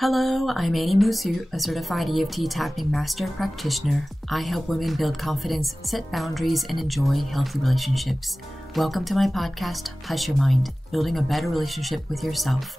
Hello, I'm Annie Moussu, a certified EFT tapping master practitioner. I help women build confidence, set boundaries, and enjoy healthy relationships. Welcome to my podcast, Hush Your Mind Building a Better Relationship with Yourself.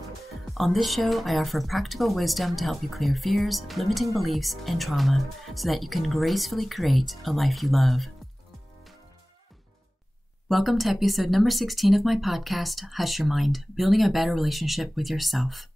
On this show, I offer practical wisdom to help you clear fears, limiting beliefs, and trauma so that you can gracefully create a life you love. Welcome to episode number 16 of my podcast, Hush Your Mind Building a Better Relationship with Yourself.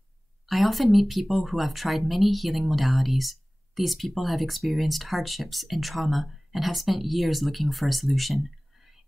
I often meet people who have tried many healing modalities. These people have experienced hardships and trauma and have spent years looking for a solution.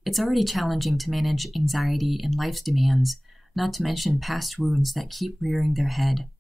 It's already challenging to manage anxiety and life's demands, not to mention past wounds that keep rearing their head.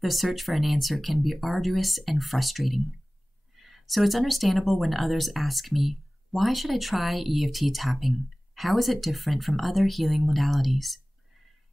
The search for an answer can be arduous and frustrating. So it's understandable when others ask me, why should I try EFT tapping? How is it different from other healing modalities?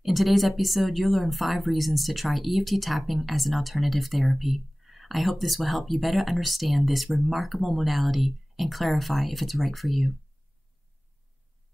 In today's episode, you'll learn five reasons to try EFT tapping as an alternative therapy. I hope this will help you better understand this remarkable modality and clarify if it's right for you.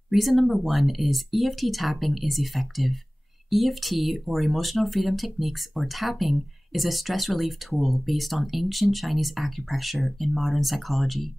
Reason number one is EFT tapping is effective. EFT, or Emotional Freedom Techniques, or tapping, is a stress relief tool based on ancient Chinese acupressure in modern psychology.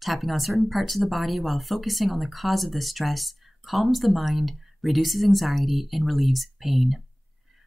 Tapping on certain parts of the body while focusing on the cause of the stress calms the mind, reduces anxiety, and relieves pain.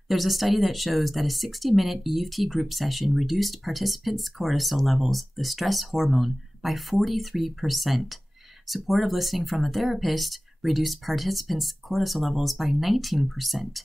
There's a study that shows that a 60 minute EFT group session reduced participants' cortisol levels, the stress hormone, by 43%. Supportive listening from a therapist reduced participants' cortisol levels by 19%.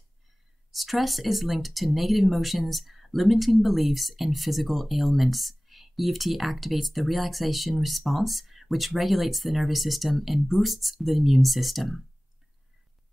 Stress is linked to negative emotions, limiting beliefs, and physical ailments. EFT activates the relaxation response, which regulates the nervous system and boosts the immune system.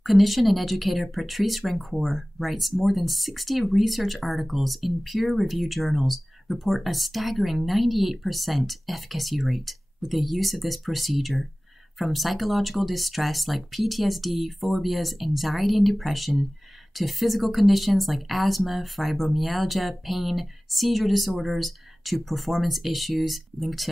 Clinician and educator Patrice Rancourt writes more than 60 research articles in peer reviewed journals report a staggering 98% efficacy rate with the use of this procedure, from psychological distress like PTSD, phobias, anxiety, and depression, to physical conditions like asthma, fibromyalgia, pain, seizure disorders, to performance issues linked to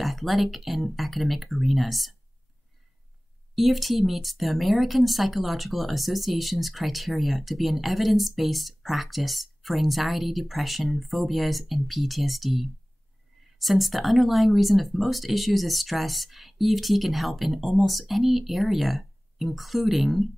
athletic and academic arenas. EFT meets the American Psychological Association's criteria to be an evidence based practice for anxiety, depression, phobias, and PTSD. Since the underlying reason of most issues is stress, EFT can help in almost any area, including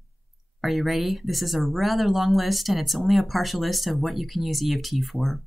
are you ready? This is a rather long list, and it's only a partial list of what you can use EFT for.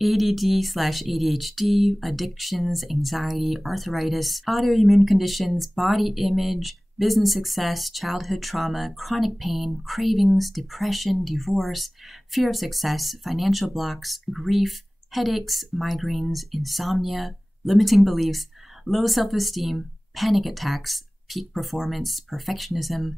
ADD slash ADHD, addictions, anxiety, arthritis, autoimmune conditions, body image, business success, childhood trauma, chronic pain, cravings, depression, divorce, fear of success, financial blocks, grief, headaches, migraines, insomnia, limiting beliefs, low self esteem, panic attacks, peak performance, perfectionism,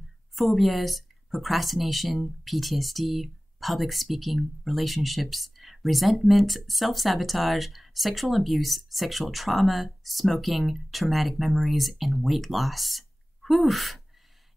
phobias, procrastination, PTSD, public speaking, relationships, resentment, self sabotage, sexual abuse, sexual trauma, smoking, traumatic memories, and weight loss. Whew!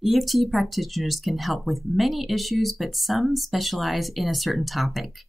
EFT practitioners can help with many issues, but some specialize in a certain topic.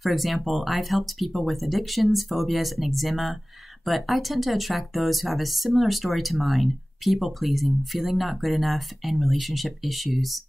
For example, I've helped people with addictions, phobias, and eczema, but I tend to attract those who have a similar story to mine people pleasing, feeling not good enough, and relationship issues.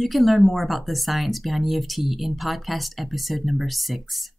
You can learn more about the science behind EFT in podcast episode number six.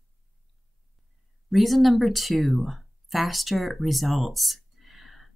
Reason number two faster results.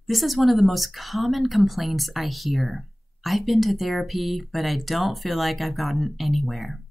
This is one of the most common complaints I hear. I've been to therapy, but I don't feel like I've gotten anywhere.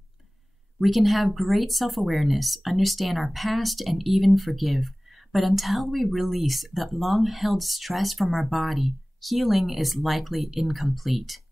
We can have great self awareness, understand our past, and even forgive, but until we release that long held stress from our body, healing is likely incomplete.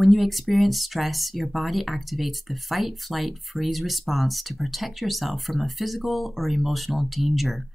When you experience stress, your body activates the fight, flight, freeze response to protect yourself from a physical or emotional danger.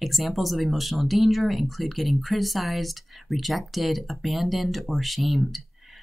Examples of emotional danger include getting criticized, rejected, abandoned, or shamed.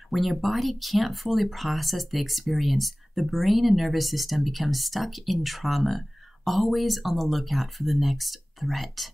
When your body can't fully process the experience, the brain and nervous system become stuck in trauma, always on the lookout for the next threat.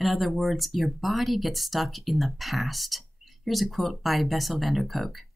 In other words, your body gets stuck in the past. Here's a quote by Bessel van der Kolk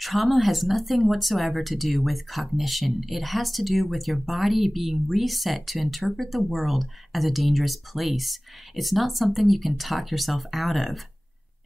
Trauma has nothing whatsoever to do with cognition. It has to do with your body being reset to interpret the world as a dangerous place. It's not something you can talk yourself out of.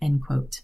End quote.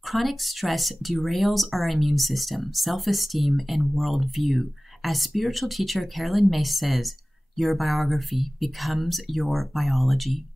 Chronic stress derails our immune system, self esteem, and worldview. As spiritual teacher Carolyn Myss says, your biography becomes your biology.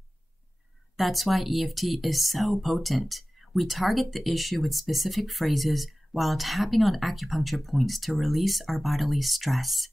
That's why EFT is so potent. We target the issue with specific phrases while tapping on acupuncture points to release our bodily stress.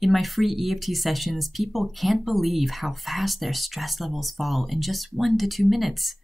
In my free EFT sessions, people can't believe how fast their stress levels fall in just one to two minutes.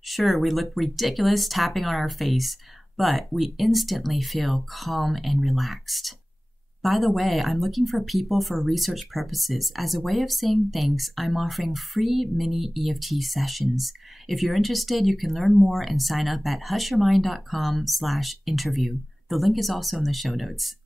Sure, we look ridiculous tapping on our face, but we instantly feel calm and relaxed. By the way, I'm looking for people for research purposes. As a way of saying thanks, I'm offering free mini EFT sessions. If you're interested, you can learn more and sign up at hushyourmind.com slash interview. The link is also in the show notes.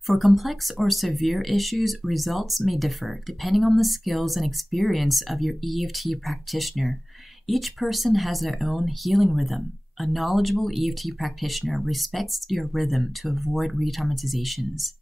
For complex or severe issues, results may differ depending on the skills and experience of your EFT practitioner. Each person has their own healing rhythm. A knowledgeable EFT practitioner respects your rhythm to avoid re traumatizations.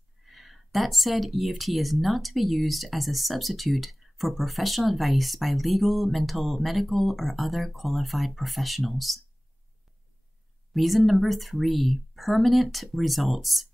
That said, EFT is not to be used as a substitute for professional advice by legal, mental, medical, or other qualified professionals. Reason number three permanent results.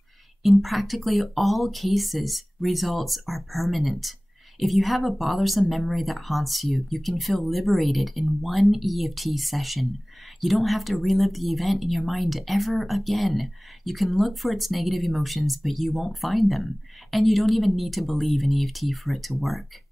In practically all cases, results are permanent. If you have a bothersome memory that haunts you, you can feel liberated in one EFT session. You don't have to relive the event in your mind ever again. You can look for its negative emotions, but you won't find them. And you don't even need to believe in EFT for it to work.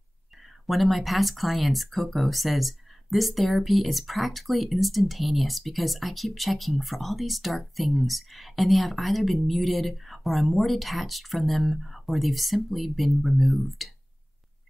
One of my past clients, Coco, says, this therapy is practically instantaneous because I keep checking for all these dark things, and they have either been muted, or I'm more detached from them, or they've simply been removed.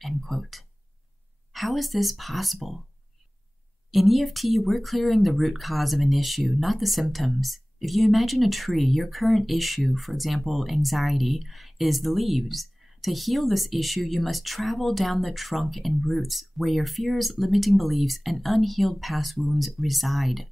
End quote. How is this possible? In EFT, we're clearing the root cause of an issue, not the symptoms. If you imagine a tree, your current issue, for example, anxiety, is the leaves. To heal this issue, you must travel down the trunk and roots where your fears, limiting beliefs, and unhealed past wounds reside.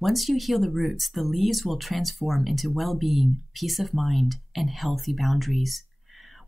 Once you heal the roots, the leaves will transform into well being, peace of mind, and healthy boundaries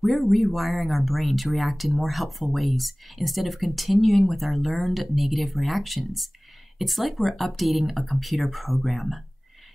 we're rewiring our brain to react in more helpful ways instead of continuing with our learned negative reactions. It's like we're updating a computer program.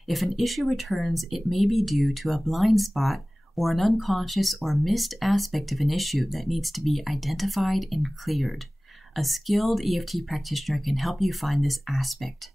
If an issue returns, it may be due to a blind spot or an unconscious or missed aspect of an issue that needs to be identified and cleared. A skilled EFT practitioner can help you find this aspect.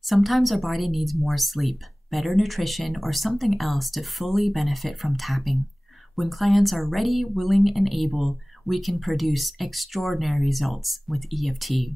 Sometimes our body needs more sleep, better nutrition, or something else to fully benefit from tapping. When clients are ready, willing, and able, we can produce extraordinary results with EFT.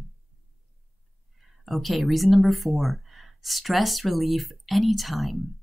Okay, reason number four stress relief anytime.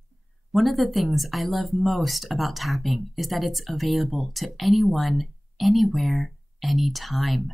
One of the things I love most about tapping is that it's available to anyone, anywhere, anytime.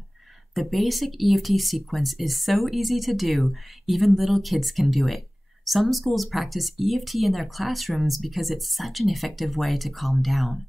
The basic EFT sequence is so easy to do, even little kids can do it. Some schools practice EFT in their classrooms because it's such an effective way to calm down.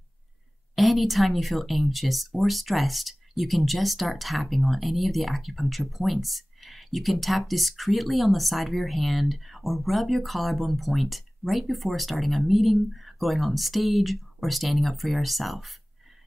Anytime you feel anxious or stressed, you can just start tapping on any of the acupuncture points. You can tap discreetly on the side of your hand or rub your collarbone point right before starting a meeting, going on stage, or standing up for yourself.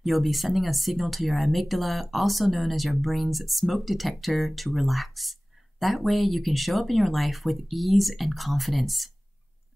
You'll be sending a signal to your amygdala, also known as your brain's smoke detector, to relax. That way, you can show up in your life with ease and confidence.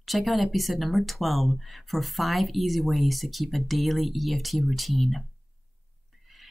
Check out episode number 12 for five easy ways to keep a daily EFT routine.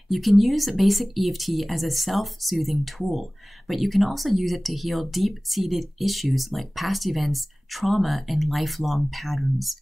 You can use basic EFT as a self soothing tool, but you can also use it to heal deep seated issues like past events, trauma, and lifelong patterns.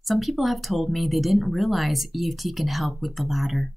Some people have told me they didn't realize EFT can help with the latter.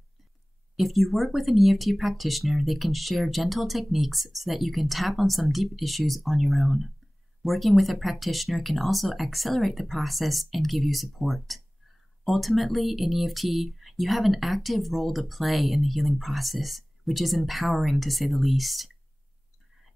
If you work with an EFT practitioner, they can share gentle techniques so that you can tap on some deep issues on your own. Working with a practitioner can also accelerate the process and give you support. Ultimately, in EFT, you have an active role to play in the healing process, which is empowering to say the least.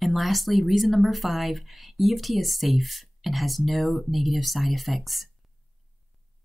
And lastly, reason number five EFT is safe and has no negative side effects.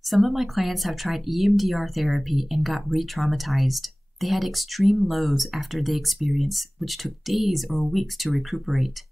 Some of my clients have tried EMDR therapy and got re traumatized. They had extreme lows after the experience, which took days or weeks to recuperate.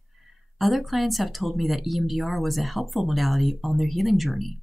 Other clients have told me that EMDR was a helpful modality on their healing journey.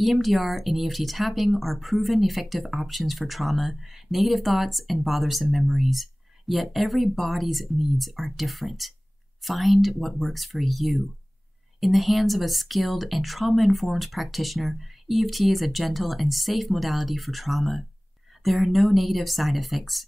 EMDR and EFT tapping are proven effective options for trauma, negative thoughts, and bothersome memories. Yet every body's needs are different. Find what works for you. In the hands of a skilled and trauma informed practitioner, EFT is a gentle and safe modality for trauma. There are no negative side effects.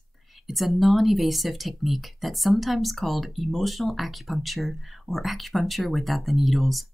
It's a non invasive technique that's sometimes called emotional acupuncture or acupuncture without the needles.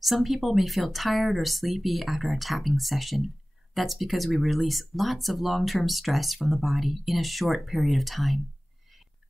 Some people may feel tired or sleepy after a tapping session. That's because we release lots of long term stress from the body in a short period of time.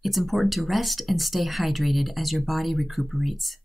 It's important to rest and stay hydrated as your body recuperates.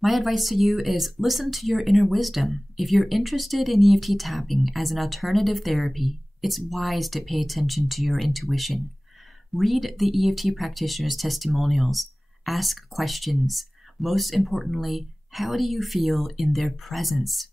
My advice to you is listen to your inner wisdom. If you're interested in EFT tapping as an alternative therapy, it's wise to pay attention to your intuition. Read the EFT practitioner's testimonials, ask questions. Most importantly, how do you feel in their presence?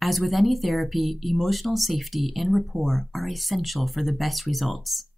As with any therapy, emotional safety and rapport are essential for the best results.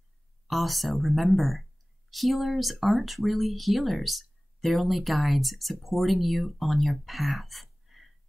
Also, remember, healers aren't really healers. They're only guides supporting you on your path.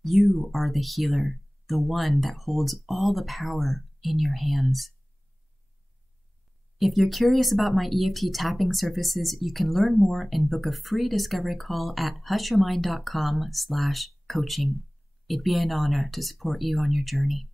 You are the healer, the one that holds all the power in your hands. If you're curious about my EFT tapping services, you can learn more and book a free discovery call at hushyourmind.com slash coaching. It'd be an honor to support you on your journey.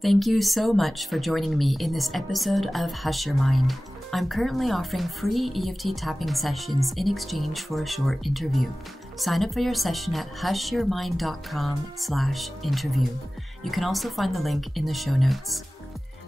Thank you so much for joining me in this episode of Hush Your Mind. I'm currently offering free EFT tapping sessions in exchange for a short interview. Sign up for your session at hushyourmind.com slash interview. You can also find the link in the show notes.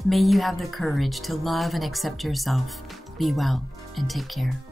May you have the courage to love and accept yourself. Be well and take care.